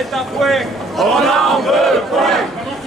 retraite à point. On en veut point.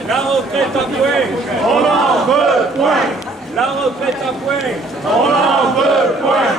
La retraite à point. On en veut point. La retraite à point. On en veut point.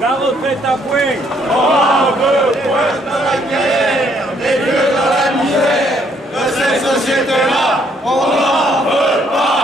La retraite à point. On en veut point dans la guerre, les vieux dans la misère de cette société-là. On n'en veut pas.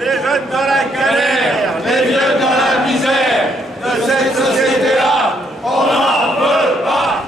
Les jeunes dans la galère, les vieux dans la misère de cette société-là. On n'en veut pas.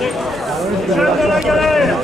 Jeunes de la galère.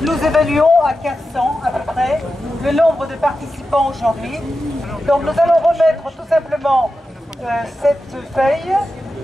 Nous évaluons à 400 à peu près le nombre de participants aujourd'hui. Donc nous allons remettre tout simplement euh, cette feuille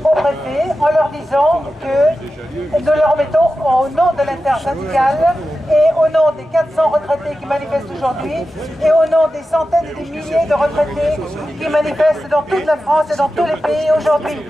au préfet en leur disant que nous leur mettons au nom de l'intersyndicale et des 400 retraités qui manifestent aujourd'hui et au nom des centaines et des milliers de retraités qui manifestent dans toute la France et dans tous les pays aujourd'hui.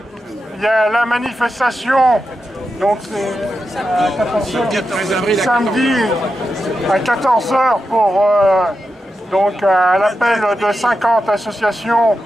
Il y a la manifestation, donc c'est euh, samedi à 14h pour euh, donc à l'appel de 50 associations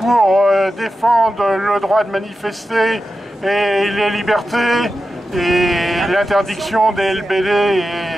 pour euh, défendre le droit de manifester et les libertés et l'interdiction des LBD et,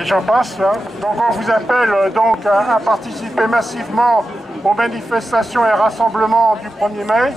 et j'en passe. hein. Donc on vous appelle euh, donc à, à participer massivement aux manifestations et rassemblements du 1er mai.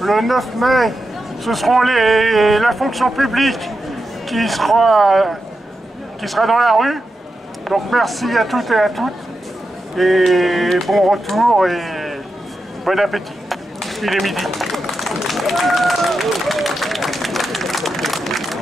Le 9 mai, ce seront les, la fonction publique qui sera, qui sera dans la rue. Donc merci à toutes et à toutes. Et bon retour et bon appétit. Il est midi.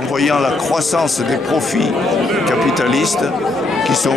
en voyant la croissance des profits qui sont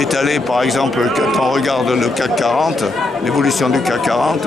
étalés, par exemple, quand on regarde le CAC 40, l'évolution du CAC 40,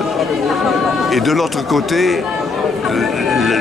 et de l'autre côté,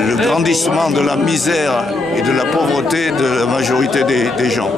le, grandissement de la misère et de la pauvreté de la majorité des, gens.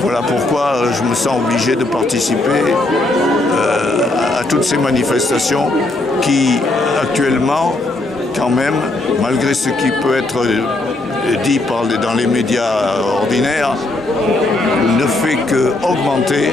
Voilà pourquoi je me sens obligé de participer euh, à toutes ces manifestations qui, actuellement, quand même, malgré ce qui peut être dit par les- dans les médias ordinaires, ne fait que augmenter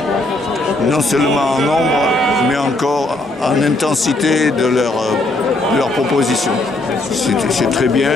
non seulement en nombre, mais encore en intensité de leurs euh, leurs propositions. C'est très bien,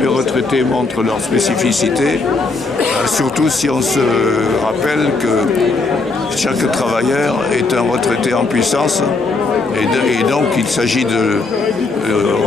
les retraités montrent leur spécificité, euh, surtout si on se rappelle que chaque travailleur est un retraité en puissance et, donc il s'agit de euh,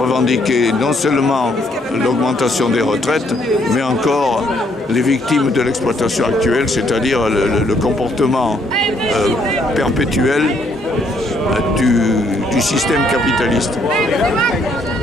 revendiquer non seulement l'augmentation des retraites, mais encore les victimes de l'exploitation actuelle, c'est-à-dire le, comportement euh, perpétuel euh, du, système capitaliste.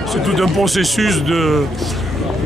C'est tout un processus de,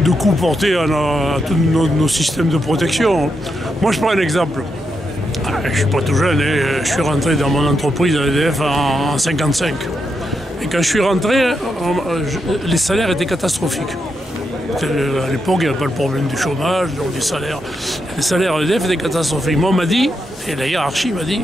de à, tous nos systèmes de protection. Moi, je prends un exemple. Ah, Je ne suis pas tout jeune, hein. je suis rentré dans mon entreprise à EDF en, en 55. Et quand je suis rentré, on- je- les salaires étaient catastrophiques. À l'époque, il n'y avait pas le problème du chômage, donc les salaires. Les salaires à EDF étaient catastrophiques. Moi, on m'a dit, et la hiérarchie m'a dit,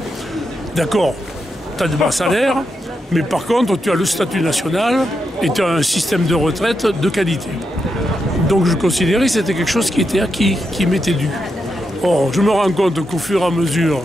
d'accord, tu as de bas salaires, mais par contre, tu as le statut national et tu as un système de retraite de qualité. Donc je considérais que c'était quelque chose qui était acquis, qui m'était dû. Je me rends compte qu'au fur et à mesure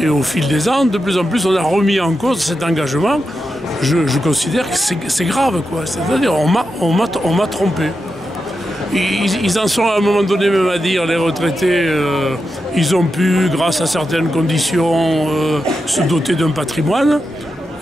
et au fil des ans, de plus en plus, on a remis en cause cet engagement. Je, considère que c'est grave, quoi. C'est-à-dire, on m'a- trompé. Ils, en sont à un moment donné même à dire, les retraités, euh, ils ont pu, grâce à certaines conditions, euh, se doter d'un patrimoine.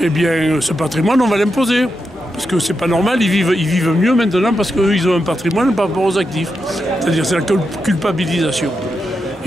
Eh bien, ce patrimoine, on va l'imposer. Parce que c'est pas normal, ils vivent, ils vivent mieux maintenant parce qu'eux, ils ont un patrimoine par rapport aux actifs. C'est-à-dire, c'est la cul- culpabilisation.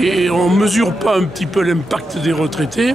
Et on ne mesure pas un petit peu l'impact des retraités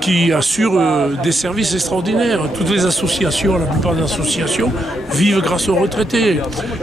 qui assurent euh, des services extraordinaires. Toutes les associations, la plupart des associations, vivent grâce aux retraités.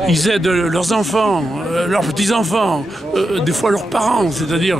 Ils aident leurs enfants, euh, leurs petits-enfants, euh, des fois leurs parents. C'est-à-dire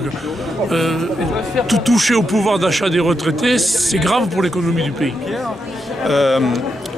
que tout toucher au pouvoir d'achat des retraités, c'est grave pour l'économie du pays.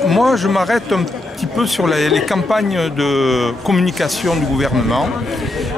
Moi, je m'arrête un petit peu sur les campagnes de communication du gouvernement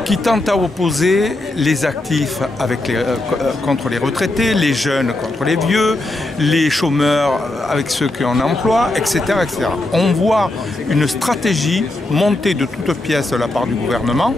qui tentent à opposer les actifs euh, euh, contre les retraités, les jeunes contre les vieux, les chômeurs euh, avec ceux qui ont un emploi, etc., etc. On voit une stratégie montée de toutes pièces de la part du gouvernement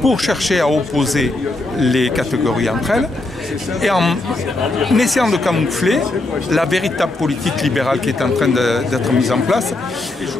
pour chercher à opposer les catégories entre elles et en essayant de camoufler la véritable politique libérale qui est en train d'être mise en place.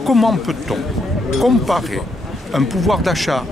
Comment peut-on comparer un pouvoir d'achat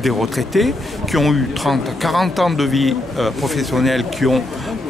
des retraités qui ont eu 30, 40 ans de vie euh, professionnelle, qui ont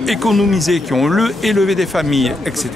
économisé, qui ont élevé des familles, etc.,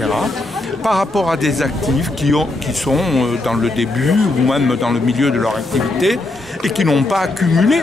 par rapport à des actifs qui, ont, qui sont euh, dans le début ou même dans le milieu de leur activité et qui n'ont pas accumulé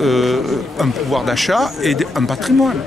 euh, un pouvoir d'achat et un patrimoine.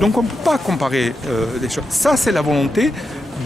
Donc on ne peut pas comparer les choses. Ça, c'est la volonté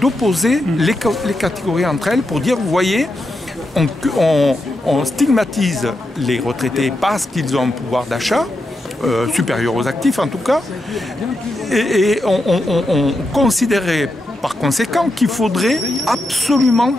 d'opposer les, les catégories entre elles pour dire, vous voyez, on, stigmatise les retraités parce qu'ils ont un pouvoir d'achat, euh, supérieur aux actifs en tout cas, et, on, considérait par conséquent qu'il faudrait absolument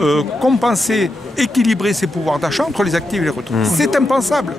euh, compenser, équilibrer ces pouvoirs d'achat entre les actifs et les retraités. Mmh. C'est impensable.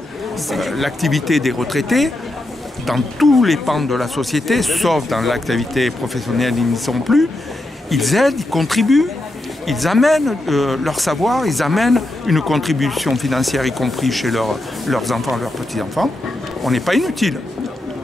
Euh, l'activité des retraités, dans tous les pans de la société, sauf dans l'activité professionnelle, ils n'y sont plus, ils aident, ils contribuent, ils amènent euh, leur savoir, ils amènent une contribution financière, y compris chez leurs enfants, leurs petits-enfants. On n'est pas inutile.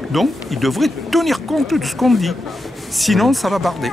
Donc, ils devraient tenir compte de ce qu'on dit. Sinon, ça va barder.